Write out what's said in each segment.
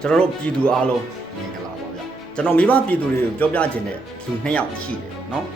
ကျွန်တော်တို့ပြည်သူအားလုံးမင်္ဂလာပါဗျကျွန်တော်မိဘပြည်သူတွေကိုပြောပြခြင်းတဲ့လူနှစ်ယောက်ရှိတယ်နော်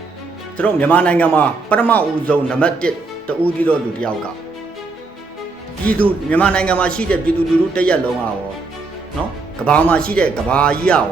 ကျွန်တော်မြန်မာနိုင်ငံမှာပထမဦးဆုံးနံပါတ်1တဦးကြီးတော့လူတစ်ယောက်ကပြည်သူမြန်မာနိုင်ငံမှာရှိတဲ့ပြည်သူလူထုတစ်ရက်လုံးကရောနော်ကဘာမှာရှိတဲ့ကဘာကြီးကရော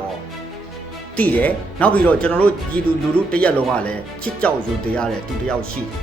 တည်တယ်နောက်ပြီးတော့ကျွန်တော်တို့ပြည်သူလူထုတစ်ရက်လုံးကလည်းချစ်ကြောက်ယူတရားတဲ့သူတစ်ယောက်ရှိတယ်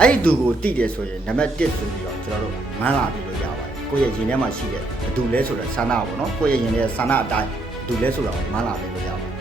အဲ့ဒီသူကိုတည်တယ်ဆိုရင်နံပါတ်1ဆိုပြီးတော့ကျွန်တော်တို့မန်းလာပြီးလို့ရပါတယ် ကိုယ့်ရဲ့ရင်ထဲမှာရှိတဲ့ဘယ်သူလဲဆိုတဲ့ဆန္ဒပေါ့နော်ကိုယ့်ရဲ့ရင်ထဲဆန္ဒအတိုင်းဘယ်သူလဲဆိုတာကိုမန်းလာပြီးလို့ရပါတယ်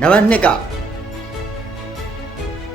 နံပါတ်2က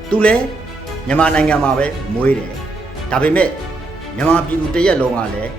သူလဲမြန်မာနိုင်ငံမှာပဲမွေးတယ်ဒါပေမဲ့မြန်မာပြည်သူတစ်ရက်လုံးကလည်း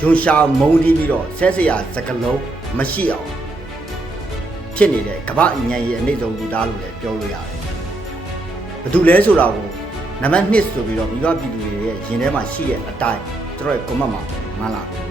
ယွန်ရှာမုံတီးပြီးတော့ဆဲဆရာစကလုံးမရှိအောင်ဖြစ်နေတဲ့ကမ္ဘာအញ្ញံရဲ့အနေဆုံးလူသားလို့လည်းပြောလို့ရတယ်ဘယ်သူလဲဆိုတာကို နံပါတ်1ဆိုပြီးတော့မိဘပြည်သူတွေရဲ့ရင်ထဲမှာရှိတဲ့အတိုင်းကျွန်တော်ရဲ့ comment မှာမှန်းလာတယ်